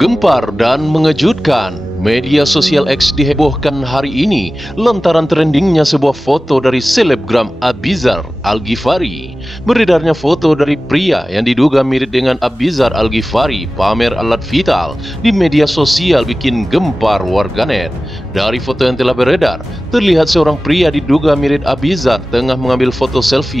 Gempar dan mengejutkan, media sosial X dihebohkan hari ini lantaran trendingnya sebuah foto dari selebgram Abizar Al-Ghifari. Beredarnya foto dari pria yang diduga mirip dengan Abizar Al-Ghifari pamer alat vital di media sosial bikin gempar warganet. Dari foto yang telah beredar, terlihat seorang pria diduga mirip Abizar tengah mengambil foto selfie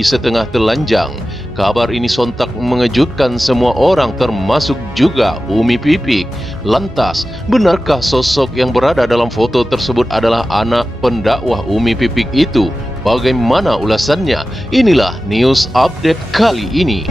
setengah telanjang. Kabar ini sontak mengejutkan semua orang termasuk juga Umi Pipik. Lantas, benarkah sosok yang berada dalam foto tersebut adalah anak pendakwah Umi Pipik itu? Bagaimana ulasannya? Inilah news update kali ini.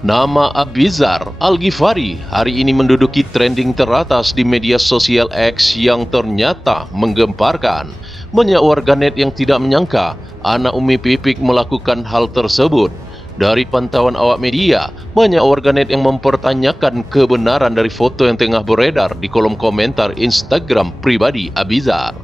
Nama Abizar Al-Ghifari hari ini menduduki trending teratas di media sosial X yang ternyata menggemparkan. Banyak warganet yang tidak menyangka anak Umi Pipik melakukan hal tersebut. Dari pantauan awak media, banyak warganet yang mempertanyakan kebenaran dari foto yang tengah beredar di kolom komentar Instagram pribadi Abizar.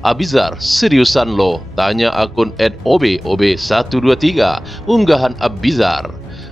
Abizar, seriusan lo? Tanya akun @ob123 unggahan Abizar.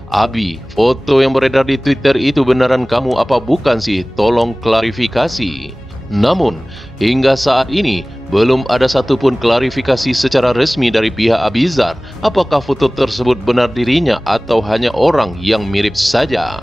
Abi, foto yang beredar di Twitter itu beneran kamu apa bukan sih? Tolong klarifikasi. Namun, hingga saat ini belum ada satupun klarifikasi secara resmi dari pihak Abizar apakah foto tersebut benar dirinya atau hanya orang yang mirip saja.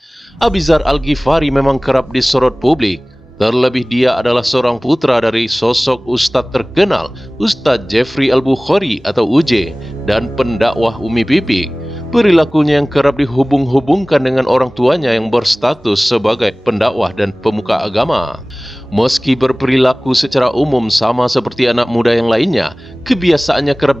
Abizar Al-Ghifari memang kerap disorot publik Terlebih dia adalah seorang putra dari sosok ustadz terkenal Ustadz Jeffrey Al-Bukhari atau UJ dan pendakwah Umi Pipik. Perilakunya yang kerap dihubung-hubungkan dengan orang tuanya yang berstatus sebagai pendakwah dan pemuka agama. Meski berperilaku secara umum sama seperti anak muda yang lainnya, kebiasaannya kerap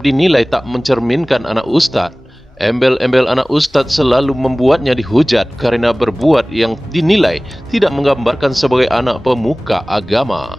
dinilai tak mencerminkan anak ustadz. Embel-embel anak ustadz selalu membuatnya dihujat karena berbuat yang dinilai tidak menggambarkan sebagai anak pemuka agama.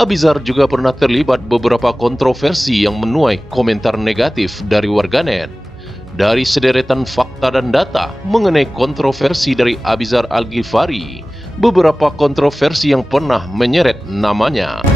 Abizar juga pernah terlibat beberapa kontroversi yang menuai komentar negatif dari warganet. Dari sederetan fakta dan data mengenai kontroversi dari Abizar Al-Ghifari, beberapa kontroversi yang pernah menyeret namanya.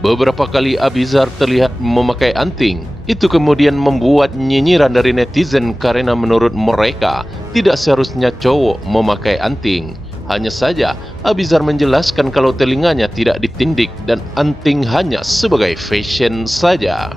Beberapa kali Abizar terlihat memakai anting. Itu kemudian membuat nyinyiran dari netizen karena menurut mereka tidak seharusnya cowok memakai anting. Hanya saja Abizar menjelaskan kalau telinganya tidak ditindik dan anting hanya sebagai fashion saja.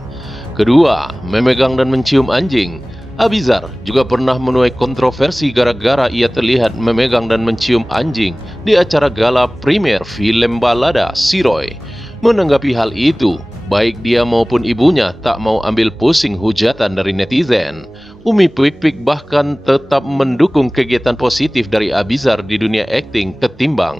Kedua, memegang dan mencium anjing. Abizar juga pernah menuai kontroversi gara-gara ia terlihat memegang dan mencium anjing di acara gala premier film balada Siroy. Menanggapi hal itu, baik dia maupun ibunya tak mau ambil pusing hujatan dari netizen. Umi Pipik bahkan tetap mendukung kegiatan positif dari Abizar di dunia akting ketimbang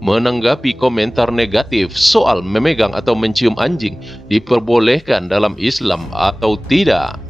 menanggapi komentar negatif soal memegang atau mencium anjing diperbolehkan dalam Islam atau tidak.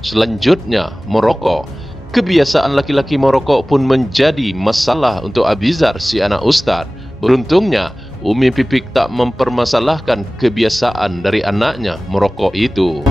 Selanjutnya, merokok. Kebiasaan laki-laki merokok pun menjadi masalah untuk Abizar si anak ustadz. Beruntungnya, Umi Pipik tak mempermasalahkan kebiasaan dari anaknya merokok itu.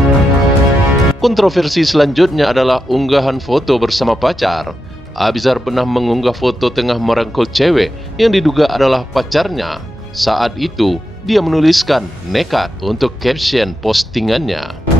Kontroversi selanjutnya adalah unggahan foto bersama pacar. Abizar pernah mengunggah foto tengah merangkul cewek yang diduga adalah pacarnya. Saat itu, dia menuliskan nekat untuk caption postingannya.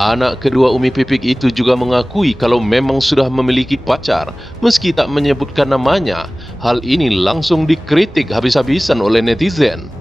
Anak kedua Umi Pipik itu juga mengakui kalau memang sudah memiliki pacar meski tak menyebutkan namanya. Hal ini langsung dikritik habis-habisan oleh netizen.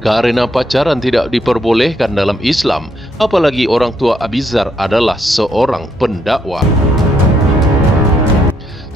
Karena pacaran tidak diperbolehkan dalam Islam, apalagi orang tua Abizar adalah seorang pendakwah.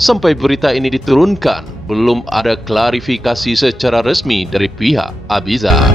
Sampai berita ini diturunkan, belum ada klarifikasi secara resmi dari pihak Abizar.